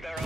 penetrate their